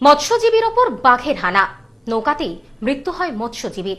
মৎস্যজীবীর ওপর বাঘের হানা। নৌকাতেই মৃত্যু হয় মৎস্যজীবীর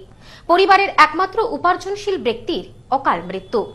পরিবারের একমাত্র উপার্জনশীল ব্যক্তির অকাল মৃত্যু।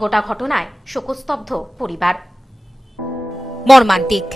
গোটা ঘটনায় শোকস্তব্ধ পরিবার। মর্মান্তিক।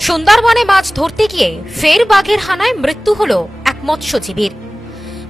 সুন্দরবনে মাছ ধরতে গিয়ে ফের বাঘের হানায় মৃত্যু হল এক মৎস্যজীবীর।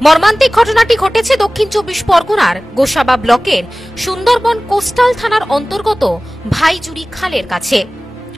মর্মান্তিক ঘটনাটি ঘটেছে দক্ষিণ চব্বিশ পরগনার গোসাবা ব্লকের সুন্দরবন কোস্টাল থানার অন্তর্গত ভাইজুরি খালের কাছে।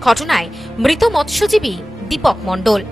ঘটনায় মৃত মৎস্যজীবী দীপক মণ্ডল।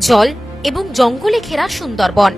জল এবং জঙ্গলে ঘেরা সুন্দরবন।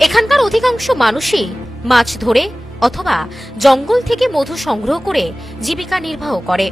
এখানকার অধিকাংশ মানুষই মাছ ধরে অথবা জঙ্গল থেকে মধু সংগ্রহ করে জীবিকা নির্বাহ করে।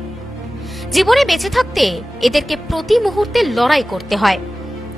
জীবনে বেঁচে থাকতে এদেরকে প্রতি মুহূর্তে লড়াই করতে হয়।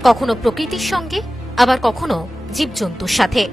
কখনো প্রকৃতির সঙ্গে, আবার কখনো জীবজন্তুর সাথে।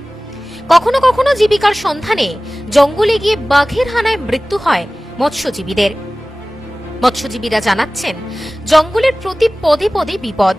কখনো কখনো জীবিকার সন্ধানে জঙ্গলে গিয়ে বাঘের হানায় মৃত্যু হয় মৎস্যজীবীদের। মৎস্যজীবীরা জানাচ্ছেন, জঙ্গলের প্রতি পদে পদে বিপদ।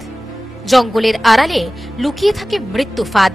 জঙ্গলের আড়ালে লুকিয়ে থাকে মৃত্যু ফাঁদ।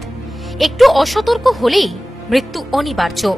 একটু অসতর্ক হলেই মৃত্যু অনিবার্য।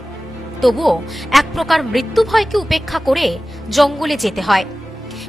তবুও এক প্রকার মৃত্যু ভয়কে উপেক্ষা করে জঙ্গলে যেতে হয়।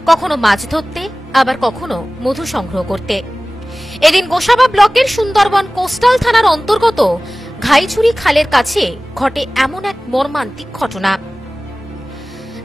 কখনো মাছ ধরতে, আবার কখনো মধু সংগ্রহ করতে। এদিন গোসাবা ব্লকের সুন্দরবন কোস্টাল থানার অন্তর্গত ঘাইছুরি খালের কাছে ঘটে এমন এক মর্মান্তিক ঘটনা।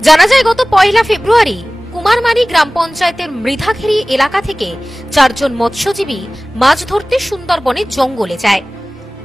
জানা যায়, গত পয়লা ফেব্রুয়ারি কুমারমারি গ্রাম পঞ্চায়েতের মৃধাঘেরি এলাকা থেকে চারজন মৎস্যজীবী মাছ ধরতে সুন্দরবনে জঙ্গলে যায়।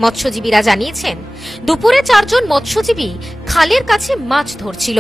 মৎস্যজীবীরা জানিয়েছেন, দুপুরে চারজন মৎস্যজীবী খালের কাছে মাছ ধরছিল।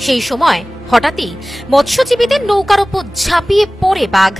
সেই সময় হঠাৎই মৎস্যজীবীদের নৌকার ওপর ঝাঁপিয়ে পড়ে বাঘ।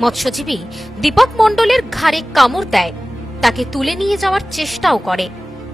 মৎস্যজীবী দীপক মণ্ডলের ঘাড়ে কামড় দেয়, তাকে তুলে নিয়ে যাওয়ার চেষ্টাও করে।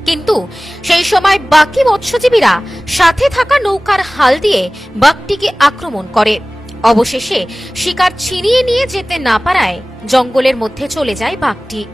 কিন্তু সেই সময় বাকি মৎস্যজীবীরা সাথে থাকা নৌকার হাল দিয়ে বাঘটিকে আক্রমণ করে। অবশেষে শিকার ছিনিয়ে নিয়ে যেতে না পারায় জঙ্গলের মধ্যে চলে যায় বাঘটি।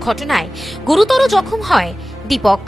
ঘটনায় গুরুতর জখম হয় দীপক।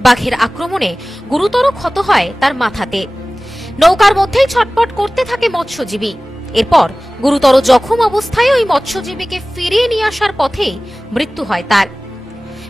বাঘের আক্রমণে গুরুতর ক্ষত হয় তার মাথাতে। নৌকার মধ্যেই ছটপট করতে থাকে মৎস্যজীবী। এরপর গুরুতর জখম অবস্থায় ওই মৎস্যজীবীকে ফিরিয়ে নিয়ে আসার পথেই মৃত্যু হয় তার।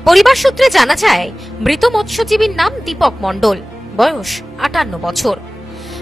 পরিবার সূত্রে জানা যায়, মৃত মৎস্যজীবীর নাম দীপক মণ্ডল, বয়স আটান্ন বছর।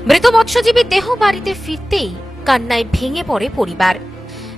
মৃত মৎস্যজীবীর দেহ বাড়িতে ফিরতেই কান্নায় ভেঙে পড়ে পরিবার।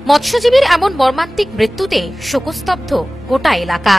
মৎস্যজীবীর এমন মর্মান্তিক মৃত্যুতে শোকস্তব্ধ গোটা এলাকা।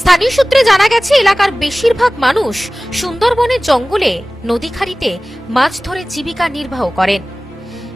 স্থানীয় সূত্রে জানা গেছে, এলাকার বেশিরভাগ মানুষ সুন্দরবনের জঙ্গলে নদীখাড়িতে মাছ ধরে জীবিকা নির্বাহ করেন।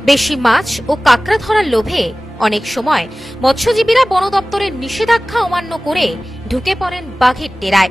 বেশি মাছ ও কাঁকড়া ধরার লোভে অনেক সময় মৎস্যজীবীরা বন দপ্তরের নিষেধাজ্ঞা অমান্য করে ঢুকে পড়েন বাঘের টেরায়।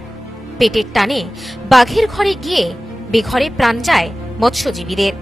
পেটের টানে বাঘের ঘরে গিয়ে বেঘরে প্রাণ যায় মৎস্যজীবীদের।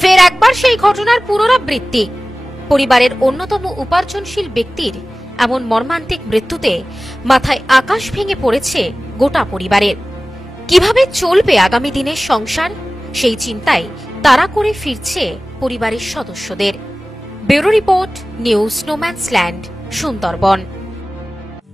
ফের একবার সেই ঘটনার পুনরাবৃত্তি। পরিবারের অন্যতম উপার্জনশীল ব্যক্তির এমন মর্মান্তিক মৃত্যুতে মাথায় আকাশ ভেঙে পড়েছে গোটা পরিবারের। কীভাবে চলবে আগামী দিনের সংসার? সেই চিন্তায় তারা করে ফিরছে পরিবারের সদস্যদের। Bureau report, news no man's land, Sundarban.